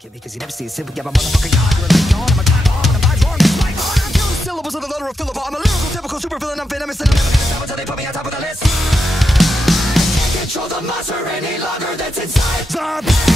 Get me cause you never see it simple. Yeah, my motherfucking god, you're a late yawn. I'm a time bomb, and I'm vibes wrong. My heart. I'm killing syllables of the letter of Philip. I'm a lyrical, typical super villain. I'm venomous and I'm never gonna stop until they put me on top of the list. Can't control the monster any longer that's inside. The.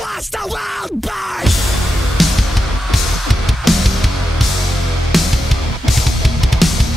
watch the world burn!